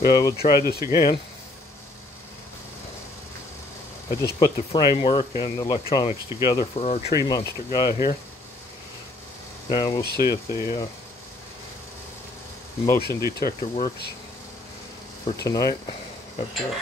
Well, we'll try this again. I just put the framework and electronics together for our tree monster guy here. Now we'll see if the uh, motion detector works for tonight. Up here.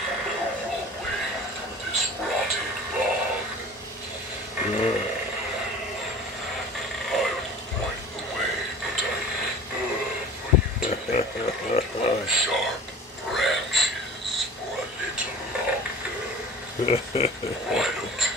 Sharp branches for a little longer. Why don't you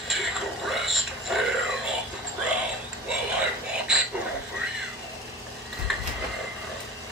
take a rest there on the ground while I watch over you?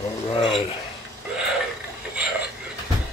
All right. Bad will happen.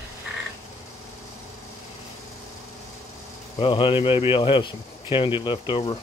Well, honey, maybe I'll have some candy left over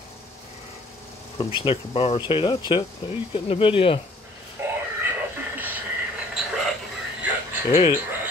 from Snicker bars. Hey, that's it. Are you getting the video? I haven't seen a traveler yet. Hey.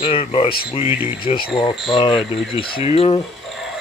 My sweetie just walked by. Did you see her?